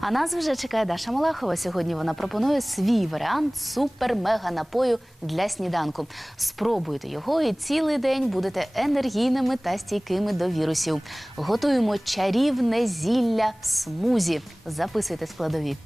А нас вже чекає Даша Малахова. Сьогодні вона пропонує свій варіант супер-мега напою для сніданку. Спробуйте його і цілий день будете енергійними та стійкими до вірусів. Готуємо чарівне зілля смузі. Записуйте складові.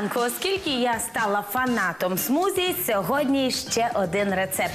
Ранку! Оскільки я стала фанатом смузі, сьогодні ще один рецепт.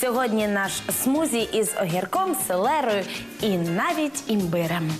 Сьогодні наш смузі із огірком, селерою і навіть імбирем.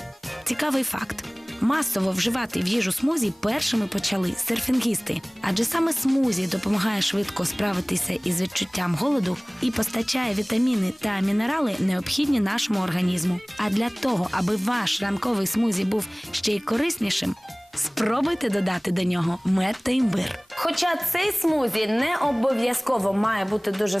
Цікавий факт. Масово вживати в їжу смузі першими почали серфінгісти, адже саме смузі допомагає швидко справитися із відчуттям голоду і постачає вітаміни та мінерали, необхідні нашому організму. А для того, аби ваш ранковий смузі був ще й кориснішим, спробуйте додати до нього мед та імбир. Хоча цей смузі не обов'язково має бути дуже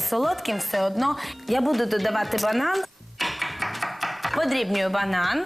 солодким, все одно я буду додавати банан, подрібнюю банан.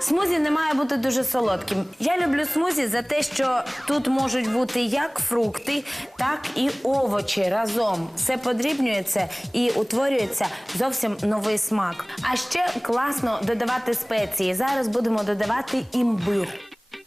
Смузі не має бути дуже солодким. Я люблю смузі за те, що тут можуть бути як фрукти, так і овочі разом. Все подрібнюється і утворюється зовсім новий смак. А ще класно додавати спеції. Зараз будемо додавати імбир.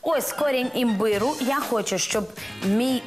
Ось корінь імбиру. Я хочу, щоб мій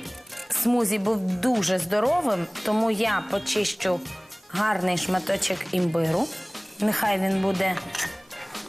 смузі був дуже здоровим, тому я почищу гарний шматочок імбиру. Нехай він буде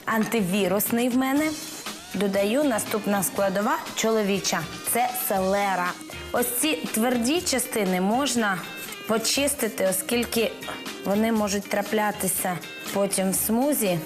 антивірусний в мене. Додаю наступна складова чоловіча. Це селера. Ось ці тверді частини можна почистити, оскільки вони можуть траплятися потім в смузі.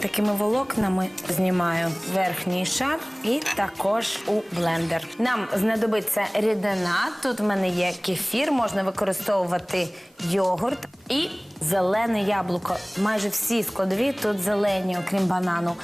Такими волокнами знімаю верхній шар і також у блендер. Нам знадобиться рідина. Тут в мене є кефір, можна використовувати йогурт і зелене яблуко. Майже всі складові тут зелені, окрім банану.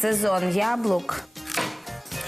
Сезон яблук.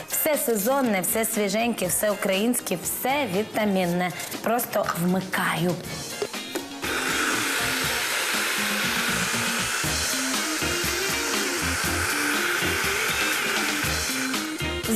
Все сезонне, все свіженьке, все українське, все вітамінне. Просто вмикаю.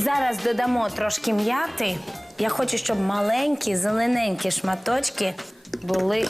Зараз додамо трошки м'яти. Я хочу, щоб маленькі, зелененькі шматочки були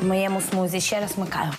в моєму смузі. Ще раз вмикаю.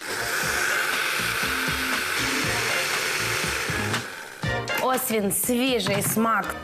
Ось він, свіжий смак.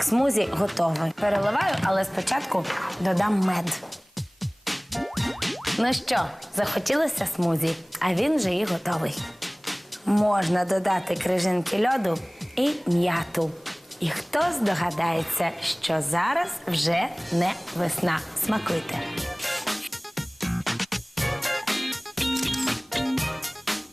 Смузі готовий. Переливаю, але спочатку додам мед. Ну що, захотілося смузі, а він вже і готовий. Можна додати крижинки льоду і м'яту. І хто здогадається, що зараз вже не весна. Смакуйте.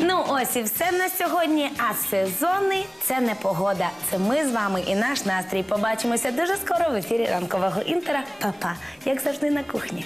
Ну ось і все на сьогодні. А сезони це не погода. Це ми з вами і наш настрій. Побачимося дуже скоро в ефірі ранкового інтера. Па-па, як завжди на кухні.